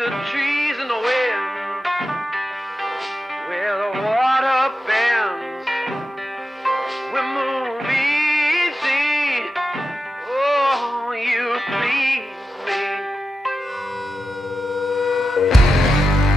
to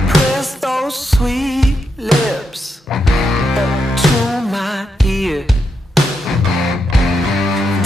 Press those sweet lips up to my ear.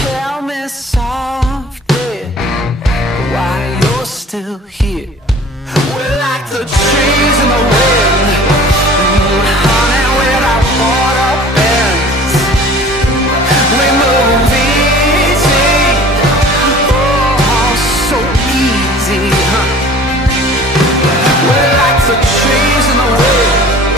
Tell me softly why you're still here. We're like the trees in the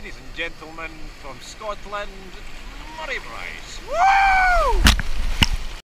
Ladies and gentlemen, from Scotland, Murray Bryce. Woo!